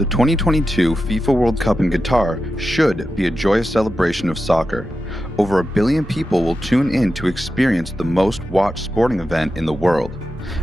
The 2022 FIFA World Cup in Qatar should be a joyous celebration of soccer. Over a billion people will tune in to experience the most watched sporting event in the world.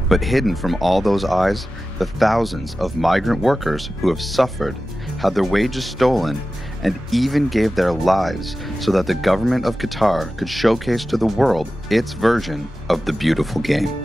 But hidden from all those eyes, the thousands of migrant workers who have suffered, had their wages stolen, and even gave their lives so that the government of Qatar could showcase to the world its version of the beautiful game.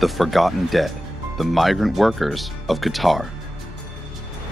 The Forgotten Dead, the migrant workers of Qatar.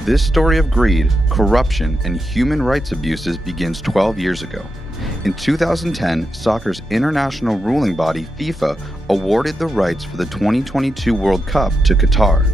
This story of greed, corruption, and human rights abuses begins 12 years ago. In 2010, soccer's international ruling body, FIFA, awarded the rights for the 2022 World Cup to Qatar.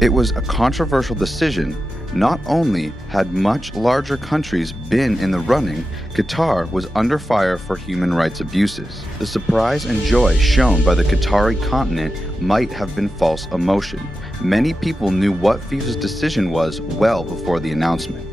It was a controversial decision. Not only had much larger countries been in the running, Qatar was under fire for human rights abuses. The surprise and joy shown by the Qatari continent might have been false emotion. Many people knew what FIFA's decision was well before the announcement.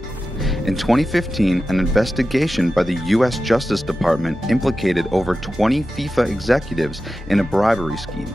In 2015, an investigation by the U.S. Justice Department implicated over 20 FIFA executives in a bribery scheme.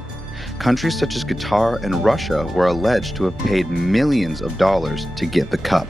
Countries such as Qatar and Russia were alleged to have paid millions of dollars to get the cup.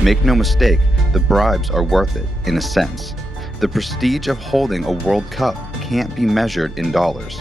Make no mistake, the bribes are worth it, in a sense. The prestige of holding a World Cup can't be measured in dollars.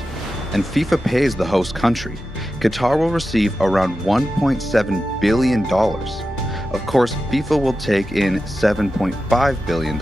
And FIFA pays the host country. Qatar will receive around $1.7 billion. Of course, FIFA will take in $7.5 billion,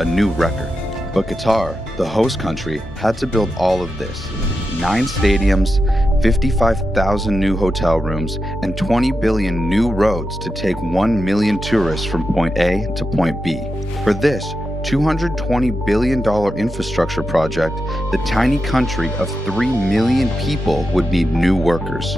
a new record. But Qatar, the host country, had to build all of this nine stadiums, 55,000 new hotel rooms, and 20 billion new roads to take 1 million tourists from point A to point B. For this, $220 billion infrastructure project, the tiny country of 3 million people would need new workers.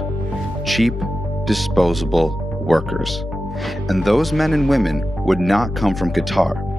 Cheap, disposable workers. And those men and women would not come from Qatar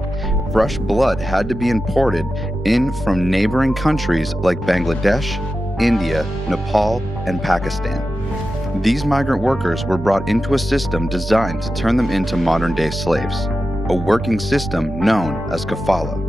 fresh blood had to be imported in from neighboring countries like Bangladesh, India, Nepal, and Pakistan. These migrant workers were brought into a system designed to turn them into modern day slaves, a working system known as kafala.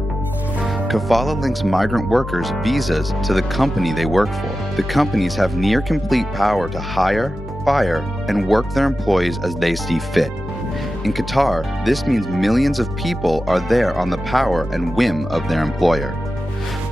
Kafala links migrant workers' visas to the company they work for. The companies have near complete power to hire, fire, and work their employees as they see fit. In Qatar, this means millions of people are there on the power and whim of their employer.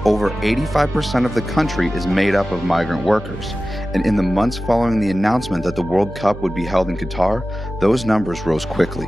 Over 85% of the country is made up of migrant workers, and in the months following the announcement that the World Cup would be held in Qatar, those numbers rose quickly.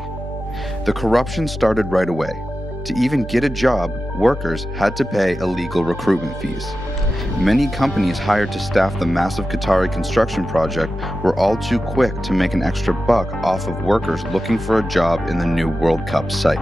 The corruption started right away. To even get a job, workers had to pay illegal recruitment fees. Many companies hired to staff the massive Qatari construction project were all too quick to make an extra buck off of workers looking for a job in the new World Cup site.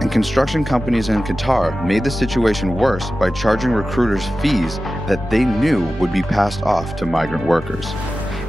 And construction companies in Qatar made the situation worse by charging recruiters fees that they knew would be passed off to migrant workers.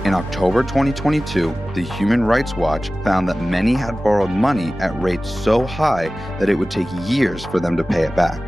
In October 2022, the Human Rights Watch found that many had borrowed money at rates so high that it would take years for them to pay it back,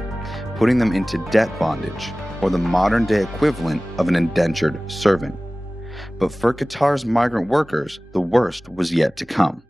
putting them into debt bondage, or the modern day equivalent of an indentured servant. But for Qatar's migrant workers, the worst was yet to come.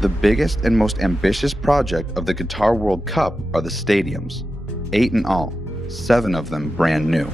The biggest and most ambitious project of the Qatar World Cup are the stadiums, eight in all, seven of them brand new.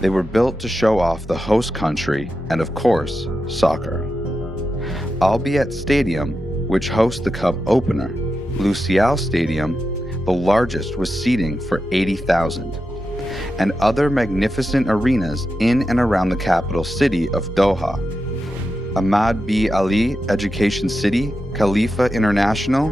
They were built to show off the host country and, of course, soccer. Al Stadium, which hosts the Cup opener, Lusail Stadium, the largest, was seating for 80,000 and other magnificent arenas in and around the capital city of Doha. Ahmad bin Ali Education City, Khalifa International,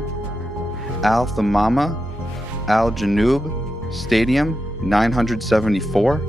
Al Thumama, Al Janoub Stadium 974.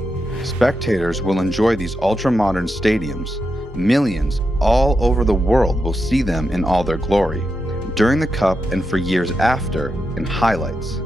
Spectators will enjoy these ultra modern stadiums. Millions all over the world will see them in all their glory, during the Cup and for years after, in highlights.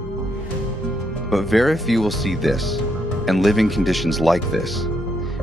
But very few will see this and living conditions like this.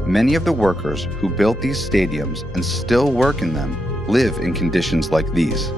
Many of the workers who built these stadiums and still work in them live in conditions like these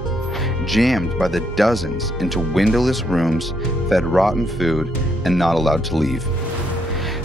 jammed by the dozens into windowless rooms, fed rotten food, and not allowed to leave.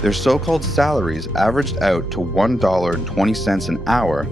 Their so called salaries averaged out to $1.20 an hour,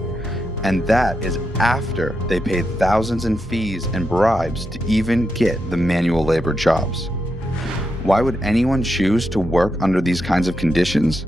and that is after they paid thousands in fees and bribes to even get the manual labor jobs. Why would anyone choose to work under these kinds of conditions?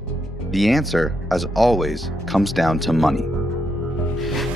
The answer, as always, comes down to money.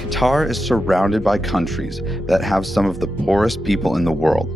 Qatar is surrounded by countries that have some of the poorest people in the world.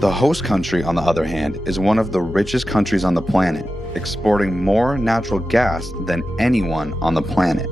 The host country, on the other hand, is one of the richest countries on the planet, exporting more natural gas than anyone on the planet.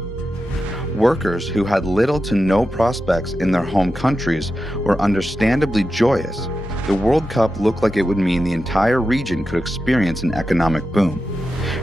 Workers who had little to no prospects in their home countries were understandably joyous. The World Cup looked like it would mean the entire region could experience an economic boom.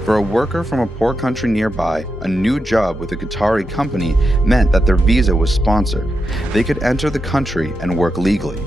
For a worker from a poor country nearby, a new job with a Qatari company meant that their visa was sponsored. They could enter the country and work legally.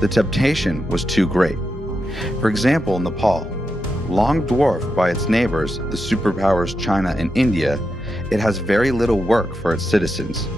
The temptation was too great. For example, Nepal, long dwarfed by its neighbors, the superpowers China and India, it has very little work for its citizens.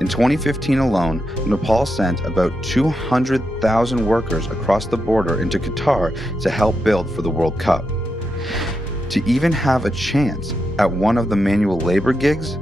In 2015 alone, Nepal sent about 200,000 workers across the border into Qatar to help build for the World Cup. To even have a chance at one of the manual labor gigs,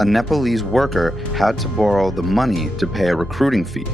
a Nepalese worker had to borrow the money to pay a recruiting fee.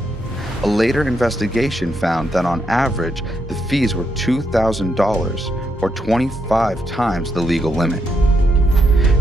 A later investigation found that on average, the fees were $2,000 or 25 times the legal limit.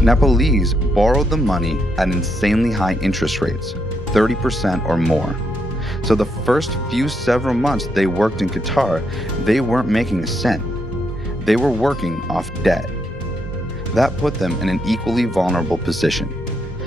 Nepalese borrowed the money at insanely high interest rates, 30% or more. So the first few several months they worked in Qatar, they weren't making a cent. They were working off debt. That put them in an equally vulnerable position.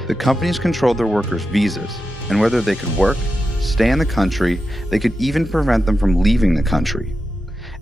The companies controlled their workers' visas and whether they could work, stay in the country, they could even prevent them from leaving the country.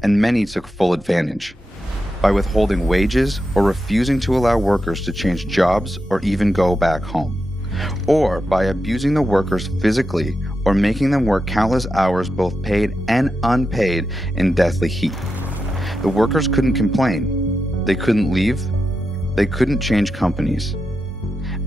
And many took full advantage by withholding wages or refusing to allow workers to change jobs or even go back home, or by abusing the workers physically or making them work countless hours, both paid and unpaid, in deathly heat. The workers couldn't complain, they couldn't leave, they couldn't change companies,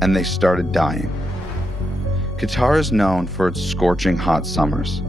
and they started dying. Qatar is known for its scorching hot summers.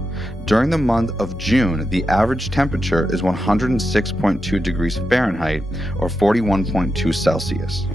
During the month of June, the average temperature is 106.2 degrees Fahrenheit or 41.2 Celsius.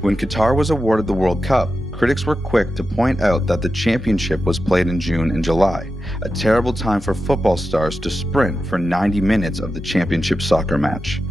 When Qatar was awarded the World Cup, critics were quick to point out that the championship was played in June and July, a terrible time for football stars to sprint for 90 minutes of the championship soccer match.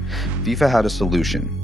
FIFA had a solution.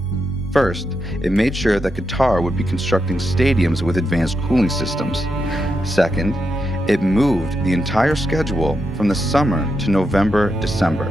First, it made sure that Qatar would be constructing stadiums with advanced cooling systems. Second, it moved the entire schedule from the summer to November December.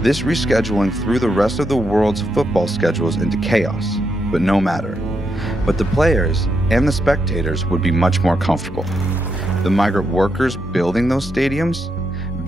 This rescheduling threw the rest of the world's football schedules into chaos, but no matter. But the players and the spectators would be much more comfortable. The migrant workers building those stadiums,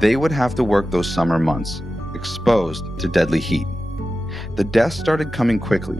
they would have to work those summer months, exposed to deadly heat. The deaths started coming quickly,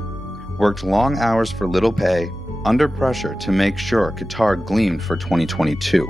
worked long hours for little pay, under pressure to make sure Qatar gleamed for 2022.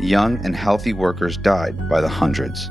Young and healthy workers died by the hundreds.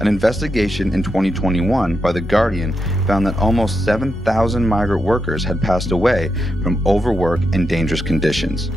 An investigation in 2021 by The Guardian found that almost 7,000 migrant workers had passed away from overwork and dangerous conditions.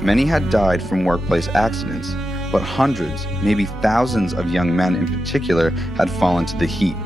Many had died from workplace accidents, but hundreds, maybe thousands of young men in particular had fallen to the heat.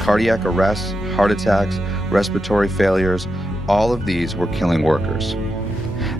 Cardiac arrests, heart attacks, respiratory failures, all of these were killing workers.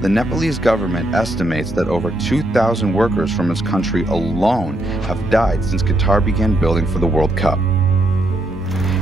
The Nepalese government estimates that over 2,000 workers from its country alone have died since Qatar began building for the World Cup.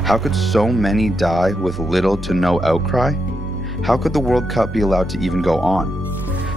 How could so many die with little to no outcry? How could the World Cup be allowed to even go on?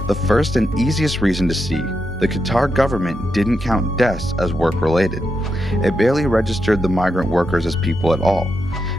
The first and easiest reason to see the Qatar government didn't count deaths as work related. It barely registered the migrant workers as people at all.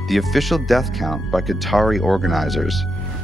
The official death count by Qatari organizers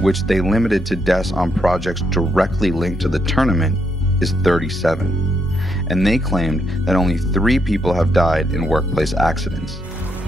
which they limited to deaths on projects directly linked to the tournament, is 37. And they claimed that only three people have died in workplace accidents.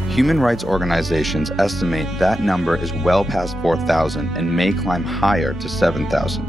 Human rights organizations estimate that number is well past 4,000 and may climb higher to 7,000.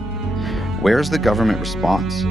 Where's the government response?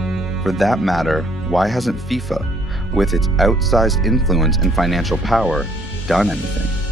For that matter, why hasn't FIFA, with its outsized influence and financial power, done anything?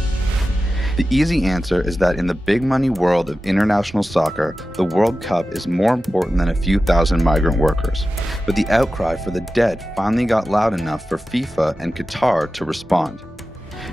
The easy answer is that in the big money world of international soccer, the World Cup is more important than a few thousand migrant workers. But the outcry for the dead finally got loud enough for FIFA and Qatar to respond.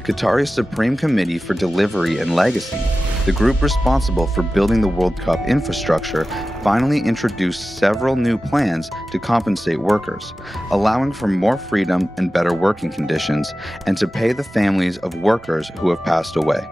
Qatar's Supreme Committee for Delivery and Legacy, the group responsible for building the World Cup infrastructure, finally introduced several new plans to compensate workers, allowing for more freedom and better working conditions, and to pay the families of workers who have passed away.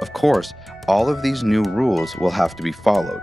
Of course, all of these new rules will have to be followed,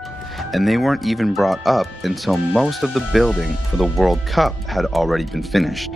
and they weren't even brought up until most of the building for the World Cup had already been finished.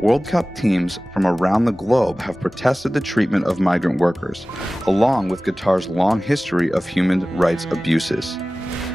World Cup teams from around the globe have protested the treatment of migrant workers, along with Qatar's long history of human rights abuses.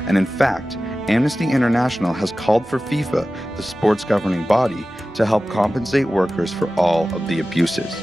And in fact, Amnesty International has called for FIFA, the sports governing body, to help compensate workers for all of the abuses.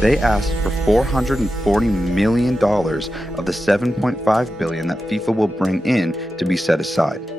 They asked for $440 million of the 7.5 billion that FIFA will bring in to be set aside.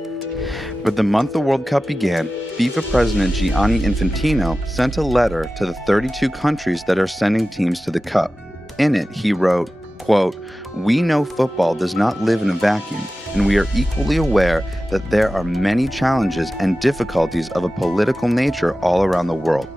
But the month the World Cup began, FIFA President Gianni Infantino sent a letter to the 32 countries that are sending teams to the Cup. In it, he wrote, quote, We know football does not live in a vacuum, and we are equally aware that there are many challenges and difficulties of a political nature all around the world.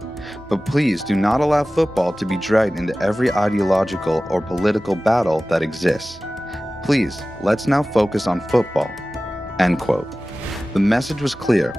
But please do not allow football to be dragged into every ideological or political battle that exists. Please, let's now focus on football. End quote. The message was clear.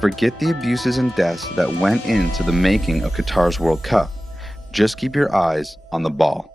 Forget the abuses and deaths that went into the making of Qatar's World Cup. Just keep your eyes on the ball.